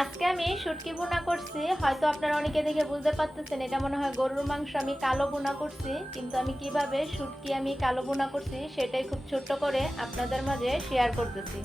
আজকে আমি শুটকি বোনা করছি, হয়তো আপনারা অনেকে দেখে বুঝতে পারতেছেন, এটা মনে হয় গরুর মাংস আমি কালো বোনা করছি, কিন্তু আমি কীভাবে শুটকি আমি কালো বোনা করছি সেটাই খুব ছোট্ট করে আপনাদের মাঝে শেয়ার করতেছি।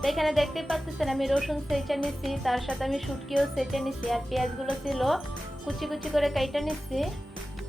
তো এখানে দেখতে পাচ্ছেন আমি রসুন সেচে নিচ্ছি তার সাথে আমি শুটকিও সেচে নিচ্ছি আর পেঁয়াজগুলো ছিল কুচি কুচি করে কেটে নিচ্ছি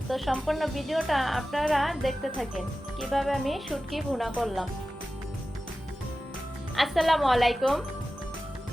তো সম্পূর্ণ ভিডিওটা আপনারা দেখতে থাকেন, কীভাবে আমি শুটকি ভুনা করলাম। আসসালামু আলাইকুম।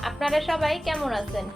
আপনারা সবাই কেমন আছেন?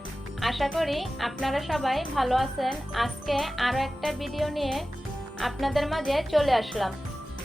আশা করি আপনারা সবাই ভালো আছেন। আজকে আরও একটা ভিডিও নিয়ে আপনাদের মাঝে চলে আসলাম।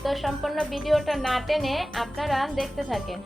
তো সম্পূর্ণ ভিডিওটা না টেনে আপনারা দেখতে থাকেন।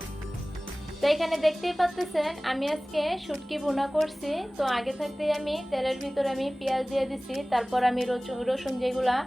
তো এখানে দেখতেই পাচ্ছেন, আমি আজকে শুটকি ভুনা করছি। তো আগে থাকতেই আমি তেলের ভিতরে আমি পেঁয়াজ দিয়ে দিছি, তারপর আমি রসুন যেগুলা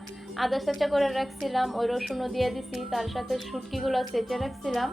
আদা সেচা করে রাখছিলাম, ওই রসুনও দিয়ে দিছি, তার সাথে শুটকিগুলো সেচে রাখছিলাম।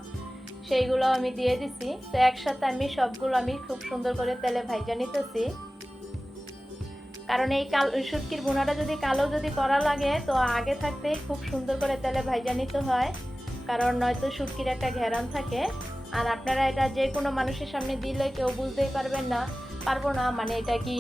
সেইগুলো আমি দিয়ে দিছি। তো একসাথে আমি সবগুলো আমি খুব সুন্দর করে তেলে ভাইজা নিতেছি। কারণ এই কাল শুটকির বোনাটা যদি কালো যদি করা লাগে, তো আগে থাকতে খুব সুন্দর করে তেলে ভাইজা নিতে হয়। কারণ নয়তো শুটকির একটা ঘেরান থাকে। আর আপনারা এটা যে কোনো মানুষের সামনে দিলে কেউ বুঝতেই পারবেন না। পারব না মানে এটা কি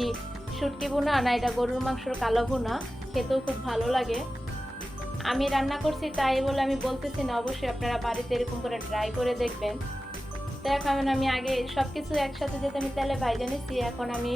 শুটকি বোনা না এটা গরুর মাংসর কালো বোনা খেতেও খুব ভালো লাগে। আমি রান্না করছি তাই বলে আমি বলতেছি না, অবশ্যই আপনারা বাড়িতে এরকম করে ট্রাই করে দেখবেন। তো এখন আমি আগে সব কিছু একসাথে যেতে আমি তেলে ভাইজা নিচ্ছি এখন আমি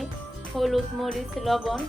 হলুদ, মরিচ, লবণ,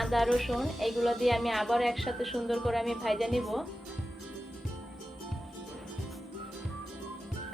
আদা, রসুন এগুলো দিয়ে আমি আবার একসাথে সুন্দর করে আমি ভাইজা নিব।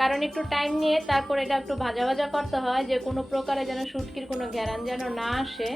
কারণ একটু টাইম নিয়ে তারপর এটা একটু ভাজা ভাজা করতে হয়, যে কোনো প্রকারে যেন শুটকির কোনো ঘেরান যেন না আসে।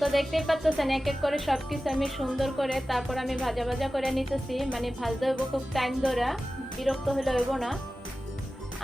তো দেখতেই পাচ্ছেন এক এক করে সব কিছু আমি সুন্দর করে তারপর আমি ভাজা ভাজা করে নিতেছি। মানে ভাজতে হইব খুব টাইম ধরে, বিরক্ত হলে হইব না।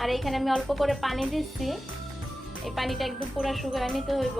আর এইখানে আমি অল্প করে পানি দিচ্ছি। এই পানিটা একদম পুরো শুকায় নিতে হইব।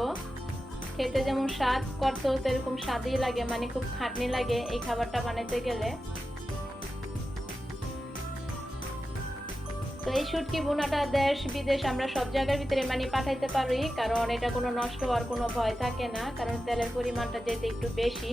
খেতে যেমন স্বাদ করতো সেরকম স্বাদই লাগে মানে খুব খাটনি লাগে এই খাবারটা বানাতে গেলে। তো এই শুটকি বোনাটা দেশ বিদেশ আমরা সব জায়গার ভিতরে মানে পাঠাইতে পারি, কারণ এটা কোনো নষ্ট হওয়ার কোনো ভয় থাকে না, কারণ তেলের পরিমাণটা যেহেতু একটু বেশি,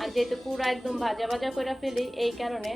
আর যেহেতু পুরো একদম ভাজা ভাজা করে ফেলি এই কারণে।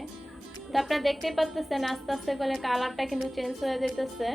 তো আপনারা দেখতেই পাচ্ছেন আস্তে আস্তে করে কালারটা কিন্তু চেঞ্জ হয়ে যেতেছে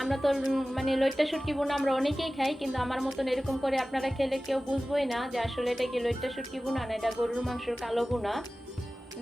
আমরা তো মানে লইট্টা শুটকি বোনা আমরা অনেকেই খাই, কিন্তু আমার মতন এরকম করে আপনারা খেলে কেউ বুঝবোই না যে আসলে এটা কি লইট্টা শুটকি বোনা না, এটা গরুর মাংসের কালো বোনা।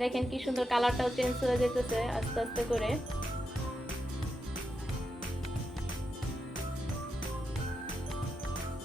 দেখেন কি সুন্দর কালারটাও চেঞ্জ হয়ে যেতেছে আস্তে আস্তে করে।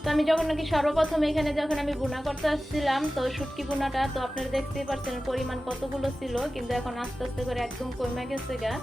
তো আমি যখন নাকি সর্বপ্রথম এখানে যখন আমি বুনা করতে আসছিলাম, তো শুটকি বুনাটা তো আপনারা দেখতেই পারছেন পরিমাণ কতগুলো ছিল, কিন্তু এখন আস্তে আস্তে করে একদম কমে গেছে গা।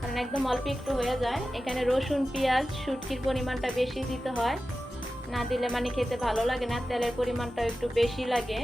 কারণ একদম অল্প একটু হয়ে যায়। এখানে রসুন, পেঁয়াজ, শুটকির পরিমাণটা বেশি দিতে হয়। না দিলে মানে খেতে ভালো লাগে না, তেলের পরিমাণটা একটু বেশি লাগে।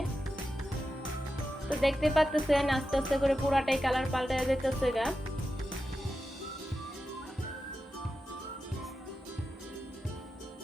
তো দেখতে পাচ্ছেন আস্তে আস্তে করে পুরাটাই কালার পাল্টে যেতেছে গা।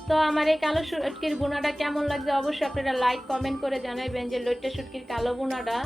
তো আমার এই কালো শুটকির বোনাটা কেমন লাগছে অবশ্যই আপনারা লাইক কমেন্ট করে জানাবেন যে লইট্টা শুটকির কালো বোনাটা।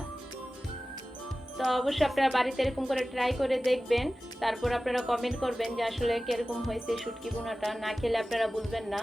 তো অবশ্যই আপনারা বাড়িতে এরকম করে ট্রাই করে দেখবেন, তারপর আপনারা কমেন্ট করবেন যে আসলে কীরকম হয়েছে শুটকি বোনাটা, না খেলে আপনারা বুঝবেন না।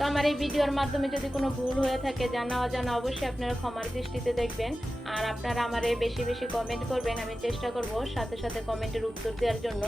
তো আমার এই ভিডিওর মাধ্যমে যদি কোনো ভুল হয়ে থাকে, জানা অজানা, অবশ্যই আপনারা ক্ষমার দৃষ্টিতে দেখবেন। আর আপনারা আমার বেশি বেশি কমেন্ট করবেন, আমি চেষ্টা করব সাথে সাথে কমেন্টের উত্তর দেওয়ার জন্য।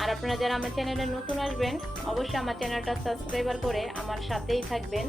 আর আপনারা যারা আমার চ্যানেলে নতুন আসবেন, অবশ্যই আমার চ্যানেলটা সাবস্ক্রাইবার করে আমার সাথেই থাকবেন।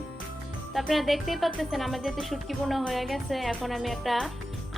তো আপনারা দেখতেই পাচ্ছেন আমার যেহেতু বোনা হয়ে গেছে, এখন আমি একটা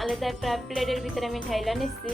আলাদা একটা প্লেটের ভিতরে আমি ঢাইলা নিচ্ছি।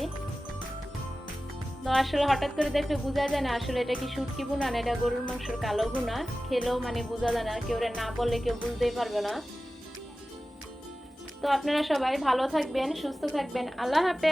তো আসলে হঠাৎ করে দেখলে বোঝা যায় না আসলে এটা কি শুটকি বোনা না এটা গরুর মাংসের কালো বোনা খেলেও মানে বোঝা যায় না, কেউ না বললে কেউ বুঝতেই পারবে না। তো আপনারা সবাই ভালো থাকবেন, সুস্থ থাকবেন, আল্লাহ হাফেজ।